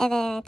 Evet.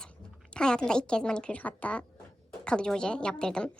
Hayatımda ilk kez manikür hatta kalıcı oje yaptırdım.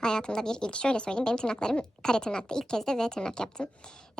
Hayatımda bir ilk. Şöyle söyleyeyim. Benim tırnaklarım kare tırnaktı. İlk kez de V tırnak yaptım.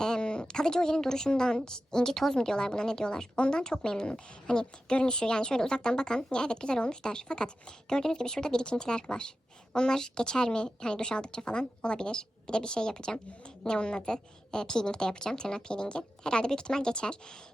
Ee, kalıcı ojenin duruşundan, inci toz mu diyorlar buna ne diyorlar? Ondan çok memnunum. Hani görünüşü yani şöyle uzaktan bakan ya evet güzel olmuş der. Fakat gördüğünüz gibi şurada birikintiler var. Onlar geçer mi? Hani duş aldıkça falan olabilir. Bir de bir şey yapacağım. Ne onun adı? E, peeling de yapacağım. Tırnak peelingi. Herhalde büyük ihtimal geçer.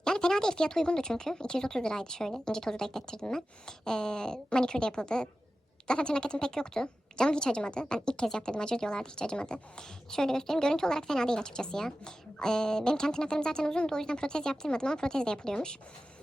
Yani fena değil. Fiyat uygundu çünkü. 230 liraydı şöyle. İnci tozu da eklettirdim ben. E, manikür de yapıldı. Zaten tırnak etim pek yoktu. Canım hiç acımadı. Ben ilk kez yaptırdım. Acır diyorlardı. Hiç acımadı. Şöyle göstereyim. Görüntü olarak fena değil açıkçası ya. E, benim kendi tırnaklarım zaten uzundu. O yüzden protez yaptırmadım ama protez de yapılıyormuş.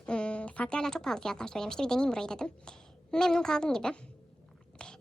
Hmm, farklı yerler çok pahalı fiyatlar söylemişti. Bir deneyeyim burayı dedim. Memnun kaldım gibi.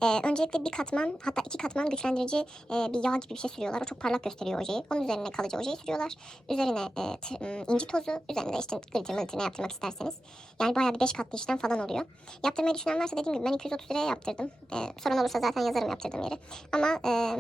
Ee, öncelikle bir katman hatta iki katman güçlendirici e, bir yağ gibi bir şey sürüyorlar. O çok parlak gösteriyor ojeyi. Onun üzerine kalıcı ojeyi sürüyorlar. Üzerine e, t- inci tozu. Üzerine de işte glitter mıltır ne yaptırmak isterseniz. Yani bayağı bir beş katlı işlem falan oluyor. Yaptırmayı düşünen varsa dediğim gibi ben 230 liraya yaptırdım. E, sorun olursa zaten yazarım yaptırdığım yeri. Ama e,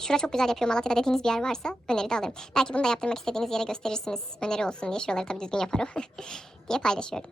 şura çok güzel yapıyor Malatya'da dediğiniz bir yer varsa öneri de alırım. Belki bunu da yaptırmak istediğiniz yere gösterirsiniz. Öneri olsun diye. Şuraları tabii düzgün yapar o. diye paylaşıyorum.